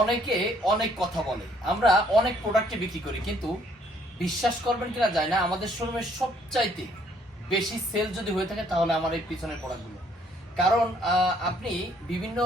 অনেকে অনেক কথা বলে। আমরা অনেক প্রোডাক্টে বিক্রি করি, কিন্তু বিশ্বাস করবেন কিনা যায় না, আমাদের শোরুমের সবচাইতে বেশি সেল যদি হয়ে থাকে, তাহলে আমার এই পিছনের প্রোডাক্টগুলো কারণ আপনি বিভিন্ন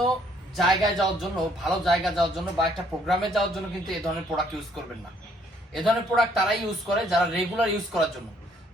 জায়গায় যাওয়ার জন্য, ভালো জায়গা যাওয়ার জন্য বা একটা প্রোগ্রামে যাওয়ার জন্য কিন্তু এ ধরনের প্রোডাক্ট ইউজ করবেন না। এ ধরনের প্রোডাক্ট তারাই ইউজ করে, যারা রেগুলার ইউজ করার জন্য।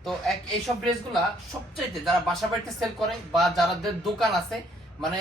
তো এক, এইসব ড্রেসগুলা সবচাইতে যারা বাসা বাড়িতে সেল করে বা যাদের দোকান আছে মানে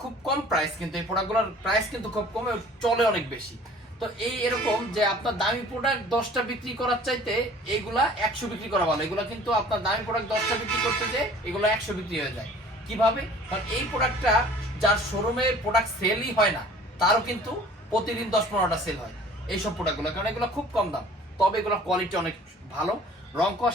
খুব কম প্রাইস কিন্তু এই প্রোডাক্টগুলোর প্রাইস কিন্তু খুব কমে, চলে অনেক বেশি। তো এই এরকম যে আপনার দামি প্রোডাক্ট দশটা বিক্রি করার চাইতে এইগুলা একশো বিক্রি করা ভালো। এগুলা কিন্তু আপনার দামি প্রোডাক্ট দশটা বিক্রি করতে যে এগুলো একশো বিক্রি হয়ে যায়। কীভাবে? কারণ এই প্রোডাক্টটা যার শোরুমে প্রোডাক্ট সেলই হয় না, তারও কিন্তু প্রতিদিন দশ পনেরোটা সেল হয় এইসব প্রোডাক্টগুলো কারণ এগুলো খুব কম দাম। তবে এগুলো কোয়ালিটি অনেক ভালো। রং কস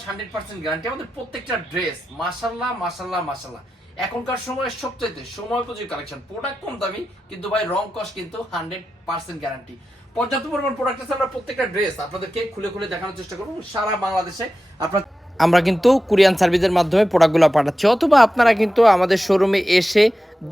হান্ড্রেড পার্সেন্ট গ্যারান্টি আমাদের প্রত্যেকটা ড্রেস মাসাল্লাহ মাসাল্লাহ মাসাল্লাহ এখনকার সময় সবচেয়ে সময় উপযোগী কালেকশন প্রোডাক্ট কম দামি, কিন্তু ভাই রং কস্ট কিন্তু হান্ড্রেড পার্সেন্ট গ্যারান্টি পর্যাপ্ত পরিমাণ প্রোডাক্ট আছে, আমরা প্রত্যেকটা ড্রেস আপনাদেরকে খুলে খুলে দেখানোর চেষ্টা করব। সারা বাংলাদেশে আপনার আমরা কিন্তু কুরিয়ান সার্ভিসের মাধ্যমে প্রোডাক্টগুলো পাঠাচ্ছি। অথবা আপনারা কিন্তু আমাদের শোরুমে এসে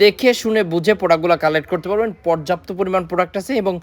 দেখে, শুনে, বুঝে প্রোডাক্টগুলো কালেক্ট করতে পারবেন। পর্যাপ্ত পরিমাণ প্রোডাক্ট আছে এবং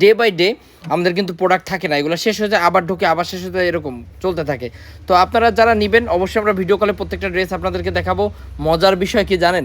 ডে বাই ডে আমাদের কিন্তু প্রোডাক্ট থাকে না। এগুলো শেষ হয়ে যায়, আবার ঢুকে, আবার শেষ হয়ে যায়, এরকম চলতে থাকে। তো আপনারা যারা নেবেন, অবশ্যই আমরা ভিডিও কলে প্রত্যেকটা ড্রেস আপনাদেরকে দেখাবো। মজার বিষয় কি জানেন?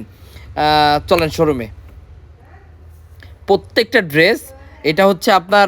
চলেন শোরুমে প্রত্যেকটা ড্রেস এটা হচ্ছে আপনার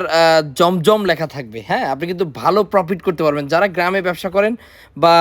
জমজম লেখা থাকবে হ্যাঁ? আপনি কিন্তু ভালো প্রফিট করতে পারবেন। যারা গ্রামে ব্যবসা করেন বা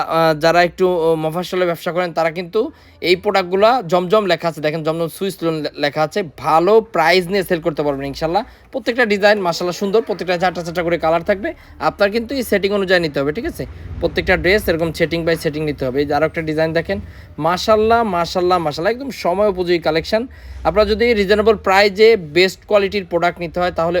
যারা একটু আহ, মফস্বলে ব্যবসা করেন তারা কিন্তু এই প্রোডাক্টগুলো জমজম লেখা আছে। দেখেন জমজম সুইস লোন লেখা আছে। ভালো প্রাইস নিয়ে সেল করতে পারবেন ইনশাল্লাহ। প্রত্যেকটা ডিজাইন মাসাল্লাহ সুন্দর। প্রত্যেকটা চারটা চারটা করে কালার থাকবে। আপনার কিন্তু এই সেটিং অনুযায়ী নিতে হবে ঠিক আছে? প্রত্যেকটা ড্রেস এরকম সেটিং বাই সেটিং নিতে হবে। এই আরও একটা ডিজাইন দেখেন। মাসাল্লাহ মাসাল্লাহ মাসাল্লাহ একদম সময় উপযোগী কালেকশন আপনারা যদি রিজনেবল প্রাইজে বেস্ট কোয়ালিটির প্রোডাক্ট নিতে হয় তাহলে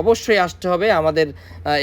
অবশ্যই আসতে হবে আমাদের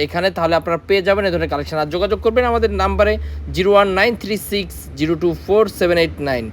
এখানে। তাহলে আপনারা পেয়ে যাবেন এই ধরনের কালেকশন আর যোগাযোগ করবেন আমাদের নাম্বারে zero one nine three six zero two four seven eight nine.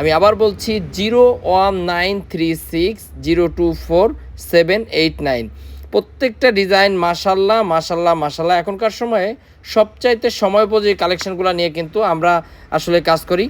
আমি আবার বলছি zero one nine three six zero two four seven eight nine. প্রত্যেকটা ডিজাইন মাসাল্লাহ মাসাল্লাহ মাসাল্লাহ এখনকার সময়ে সবচাইতে সময় উপযোগী কালেকশনগুলো নিয়ে কিন্তু আমরা আসলে কাজ করি।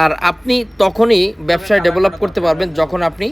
আর আপনি তখনই ব্যবসায় ডেভেলপ করতে পারবেন যখন আপনি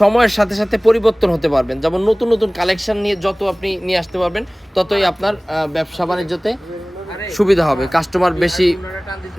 সময়ের সাথে সাথে পরিবর্তন হতে পারবেন। যেমন নতুন নতুন কালেকশন নিয়ে যত আপনি নিয়ে আসতে পারবেন, ততই আপনার ব্যবসা বাণিজ্যতে সুবিধা হবে। কাস্টমার বেশি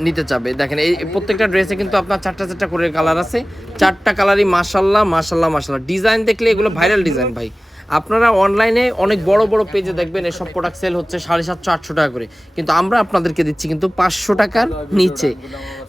নিতে চাবে। দেখেন, এই প্রত্যেকটা ড্রেসে কিন্তু আপনার চারটা চারটা করে কালার আছে। চারটা কালারই মাসাল্লাহ মাসাল্লাহ মাসাল্লাহ ডিজাইন দেখলে এগুলো ভাইরাল ডিজাইন ভাই। আপনারা অনলাইনে অনেক বড় বড় পেজে দেখবেন এসব প্রোডাক্ট সেল হচ্ছে সাড়ে সাতশো, আটশো টাকা করে। কিন্তু আমরা আপনাদেরকে দিচ্ছি কিন্তু পাঁচশো টাকার নিচে।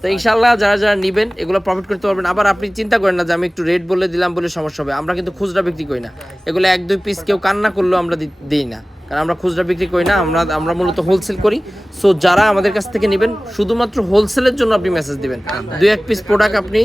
তো ইনশাল্লাহ যারা যারা নেবেন, এগুলো প্রফিট করতে পারবেন। আবার আপনি চিন্তা করেন না যে আমি একটু রেট বলে দিলাম বলে সমস্যা হবে। আমরা কিন্তু খুচরা বিক্রি করি না। এগুলো এক, দুই পিস কেউ কান্না করলেও আমরা দিই না। কারণ আমরা খুচরা বিক্রি করি না, আমরা আমরা মূলত হোলসেল করি। সো যারা আমাদের কাছ থেকে নেবেন, শুধুমাত্র হোলসেলের জন্য আপনি মেসেজ দিবেন। দুই, এক পিস প্রোডাক্ট আপনি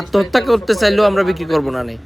আত্মহত্যা করতে চাইলেও আমরা বিক্রি করব না নেই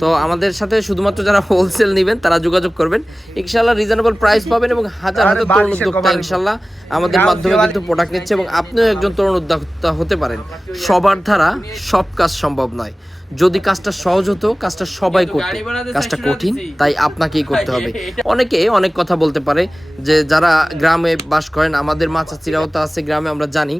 তো আমাদের সাথে শুধুমাত্র যারা হোলসেল নেবেন তারা যোগাযোগ করবেন। ইনশাল্লাহ রিজনেবল প্রাইস পাবেন এবং হাজার হাজার তরুণ উদ্যোক্তা ইনশাল্লাহ আমাদের মাধ্যমে কিন্তু প্রোডাক্ট নিচ্ছে এবং আপনিও একজন তরুণ উদ্যোক্তা হতে পারেন। সবার দ্বারা সব কাজ সম্ভব নয়। যদি কাজটা সহজ হতো কাজটা সবাই করতো। কাজটা কঠিন তাই আপনাকেই করতে হবে। অনেকে অনেক কথা বলতে পারে যে যারা গ্রামে বাস করেন আমাদের মা চাচিরাও তো আছে গ্রামে আমরা জানি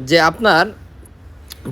যে আপনার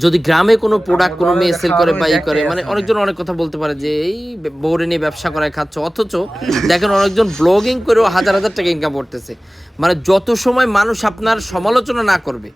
যদি গ্রামে কোনো প্রোডাক্ট কোনো মেয়ে সেল করে বা ই করে মানে অনেকজন অনেক কথা বলতে পারে যে এই বউরে নিয়ে ব্যবসা করায় খাচ্ছে অথচ দেখেন অনেকজন ব্লগিং করেও হাজার হাজার টাকা ইনকাম করতেছে। মানে যত সময় মানুষ আপনার সমালোচনা না করবে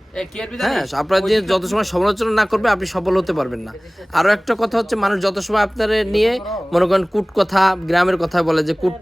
হ্যাঁ আপনার যে যত সময় সমালোচনা না করবে আপনি সফল হতে পারবেন না। আরও একটা কথা হচ্ছে মানুষ যত সময় আপনার নিয়ে মনে করেন কুট কথা গ্রামের কথা বলে যে কুট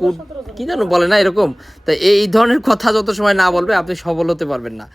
কুট কি জানো বলে না এরকম? তাই এই ধরনের কথা যত সময় না বলবে, আপনি সফল হতে পারবেন না।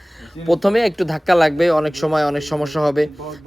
প্রথমে একটু ধাক্কা লাগবে, অনেক সময় অনেক সমস্যা হবে।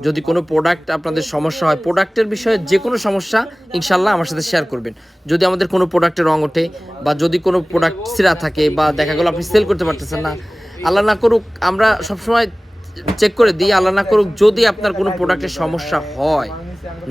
যদি কোনো প্রোডাক্ট আপনাদের সমস্যা হয় প্রোডাক্টের বিষয়ে যে কোনো সমস্যা ইনশাল্লাহ আমার সাথে শেয়ার করবেন। যদি আমাদের কোনো প্রোডাক্টের রং ওঠে, বা যদি কোনো প্রোডাক্ট সিরা থাকে, বা দেখা গেলো আপনি সেল করতে পারতেছেন না, আল্লাহ না করুক, আমরা সবসময় চেক করে দিই, আল্লাহ না করুক, যদি আপনার কোনো প্রোডাক্টের সমস্যা হয়,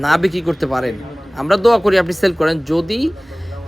না বিক্রি করতে পারেন, আমরা দোয়া করি আপনি সেল করেন। যদি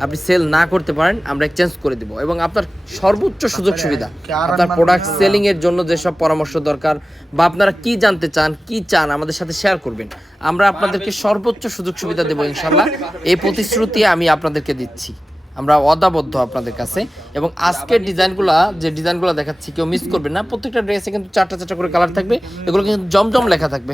আপনি সেল না করতে পারেন আমরা এক্সচেঞ্জ করে দিব। এবং আপনার সর্বোচ্চ সুযোগ সুবিধা আপনার প্রোডাক্ট সেলিং এর জন্য যেসব পরামর্শ দরকার বা আপনারা কি জানতে চান কি চান আমাদের সাথে শেয়ার করবেন। আমরা আপনাদেরকে সর্বোচ্চ সুযোগ সুবিধা দেবো ইনশাল্লাহ এই প্রতিশ্রুতি আমি আপনাদেরকে দিচ্ছি। আমরা অদাবদ্ধ আপনাদের কাছে। এবং আজকের ডিজাইনগুলো, যে ডিজাইনগুলো দেখাচ্ছি, কেউ মিস করবে না। প্রত্যেকটা ড্রেসে কিন্তু চারটা চারটা করে কালার থাকবে। এগুলো কিন্তু জমজম লেখা থাকবে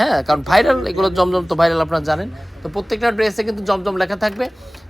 হ্যাঁ? কারণ ভাইরাল এগুলো জমজম তো ভাইরাল আপনারা জানেন। তো প্রত্যেকটা ড্রেসে কিন্তু জমজম লেখা থাকবে।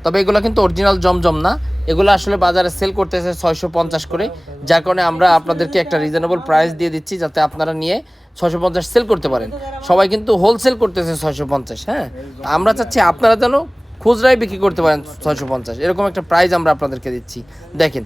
তবে এগুলো কিন্তু অরিজিনাল জমজম না। এগুলো আসলে বাজারে সেল করতেছে ছয়শো পঞ্চাশ করে। যার কারণে আমরা আপনাদেরকে একটা রিজনেবল প্রাইস দিয়ে দিচ্ছি, যাতে আপনারা নিয়ে ছয়শো পঞ্চাশ সেল করতে পারেন। সবাই কিন্তু হোলসেল করতেছে ছয়শো পঞ্চাশ হ্যাঁ? আমরা চাচ্ছি আপনারা যেন খুচরাই বিক্রি করতে পারেন ছয়শো পঞ্চাশ। এরকম একটা প্রাইস আমরা আপনাদেরকে দিচ্ছি। দেখেন,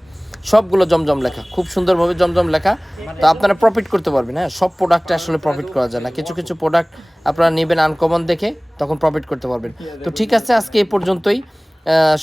সবগুলো জমজম লেখা। খুব সুন্দরভাবে জমজম লেখা। তো আপনারা প্রফিট করতে পারবেন হ্যাঁ? সব প্রোডাক্টে আসলে প্রফিট করা যায় না। কিছু কিছু প্রোডাক্ট আপনারা নেবেন আনকমন দেখে, তখন প্রফিট করতে পারবেন। তো ঠিক আছে, আজকে এই পর্যন্তই।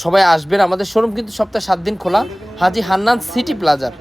সবাই আসবেন আমাদের শোরুম কিন্তু সপ্তাহে সাত দিন খোলা। হাজি হান্নান সিটি প্লাজার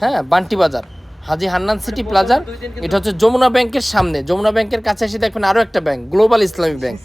হ্যাঁ? বান্টি বাজার। হাজি হান্নান সিটি প্লাজার। এটা হচ্ছে যমুনা ব্যাংকের সামনে। যমুনা ব্যাংকের কাছে এসে দেখবেন আরও একটা bank, global Islami bank.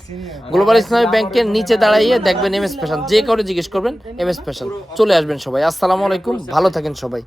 Global Islami ব্যাংকের নিচে দাঁড়াইয়ে দেখবেন এম এস ফ্যাশন। যে কাউরে জিজ্ঞেস করবেন, এম এস ফ্যাশন। চলে আসবেন সবাই। আসসালামু আলাইকুম। ভালো থাকেন সবাই।